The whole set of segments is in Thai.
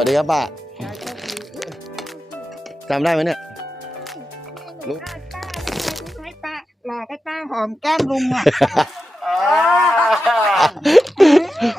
วัสดีครับป้าจำได้ไหมเนี่ยลุงป้าป้าให้ป้าหลอกให้ป้าหอมแก้มลุงอะ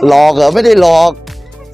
หลอกเหรอไม่ได้หลอก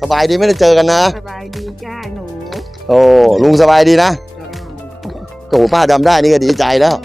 สบายดีไม่ได้เจอกันนะ สบายดีจ้าหนู โอ้ลุงสบายดีนะโอ้ป้าจำได้นี่ก็ดีใจแล้ว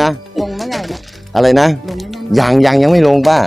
นะลงเมื่อไหร่เนี่ยอะไรนะลงไม่นั่นยังยังยังไม่ลงป้า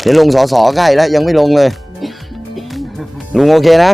เดี๋ยวลงสอสอใกล้แล้วยังไม่ลงเลย ลุงโอเคนะ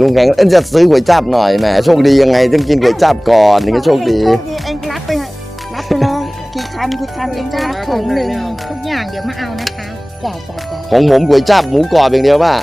ลุงแข็งเอ้ยจะซื้อก๋วยจับหน่อยแหมโชคดียังไงต้องกินก๋วยจับก่อนถึงจะโชคดีโชคดี เองรับไปเถอะรับไปเลยกี่คันกี่คันเองจะรับถุงหนึ่งทุกอย่างเดี๋ยวมาเอานะคะจ้าจ้าจ้าของผมก๋วยจับหมูกรอบอย่างเดียวป้า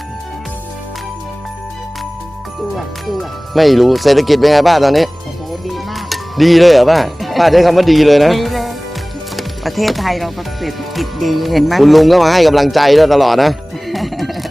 เกลือเกลือไม่รู้เศรษฐกิจเป็นไงป้าตอนนี้ โอ้โหดีมากดีเลยเหรอป้าป้าใช้คำว่าดีเลยนะ ดีเลย ประเทศไทยเราก็เศรษฐกิจดีเห็นไหมคุณลุงก็มาให้กำลังใจด้วยตลอดนะอืม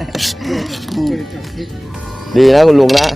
ดีนะคุณลุงนะ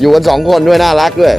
อยู่กันสองคนด้วยน่ารักด้วย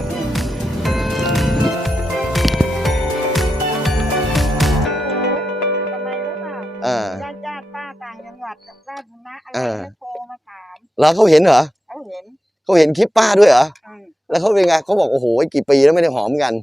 ทำไมรู้เปล่าอ่าญาติญาติป้าต่างจังหวัดกับป้าบุญนะอะไรเออนะโทรมาถามแล้วเขาเห็นเหรอเขาเห็นเขาเห็นคลิปป้าด้วยเหรออืมแล้วเขาเป็นไงเขาบอกโอ้โหกี่ปีแล้วไม่ได้หอมกัน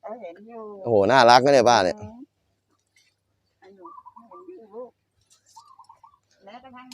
เขาเห็นอยู่โอ้โหน่ารักนะเนี่ยป้าเนี่ย อืมไอ้หนูเห็นอยู่ลูกแม้กระ ทั่ง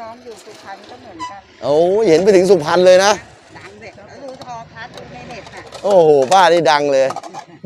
น้องๆอยู่สุพรรณก็เหมือนกันโอ้ยเห็นไปถึงสุพรรณเลยนะ ดังเด็กแล้วดูทอทัศน์ดูในเน็ตน่ะโอ้โหป้านี่ดังเลย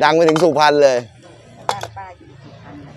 ดังไปถึงสุพรรณเลย บ้านป้าอยู่สุพรรณน่ะ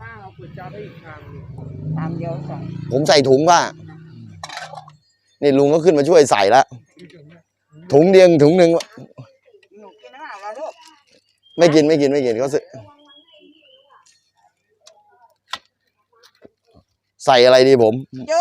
ป้าเอาก๋วยจั๊บให้อีกชามหนึ่งตามเดียวสองผมใส่ถุงป้านี่ลุงก็ขึ้นมาช่วยใส่ละถุงเดียงถุงหนึ่งหนูกินน้ำเปล่าแล้วลูก ไม่กินไม่กินไม่กินเขาซื้อ ใส่อะไรดีผม โย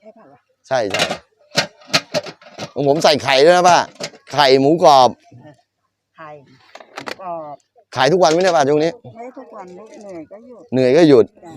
ใช่ป่าวะใช่ใช่ของผมใส่ไข่ด้วยนะป้าไข่หมูกรอบ ไข่กรอบขายทุกวันไหมเนี่ยป้าช่วงนี้ ไม่ทุกวันลูกเหนื่อยก็หยุดเหนื่อยก็หยุด จ้ะ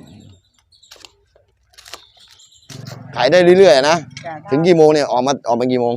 ขายได้เรื่อยๆนะ จ้ะถึงกี่โมงเนี่ยออกมาออกมากี่โมง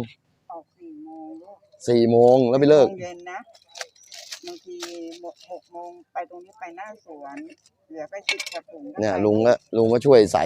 ออกสี่โมงลูกสี่โมงแล้วไปเลิก โมงเย็นนะบางทีหกหกโมงไปตรงนี้ไปหน้าสวน เหลือไปสิบกว่าถุงก็เนี่ยไปลุงก็ลุงก็ช่วยใส่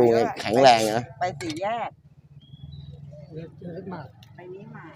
ลุงแข็งแรงนะไปสี่แยกเล็กเล็กมากไปนี้มา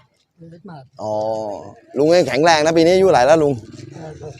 เล็กมากอ๋อลุงยังแข็งแรงนะปีนี้อายุเท่าไหร่แล้วลุงเออครับ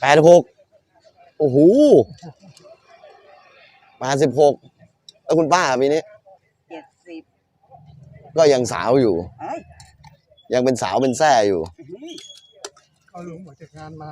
แปดสิบหกโอ้โหแปดสิบหกแล้วคุณป้าปีนี้เจ็ดสิบก็ยังสาวอยู่เอ้ยยังเป็นสาวเป็นแส่อยู่ อื้อหือเขาลุงออกจากงานมา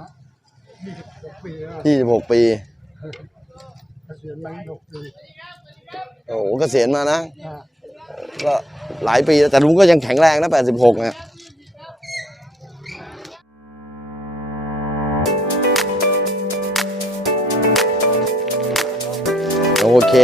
26ปีแล้วยี่สิบหกปี เกษียณมา6ปีโอ้โหเกษียณมานะ อ่าก็หลายปีแล้วแต่ลุงก็ยังแข็งแรงนะแปดสิบหกนะโอเค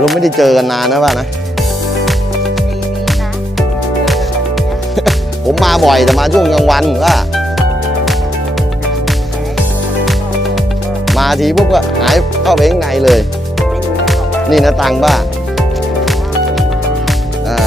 เราไม่ได้เจอกันนานนะป้านะ ผมมาบ่อยแต่มาช่วงกลางวันก็มาทีปุ๊บก็หายเข้าไปข้างในเลย นี่นะตังค์ป้าอ่า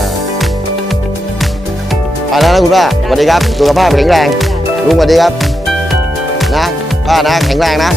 ไปแล้วนะคุณป้าสวัสดีครับ สุขภาพแข็งแรง ลุงสวัสดีครับ นะ ป้านะ แข็งแรงนะ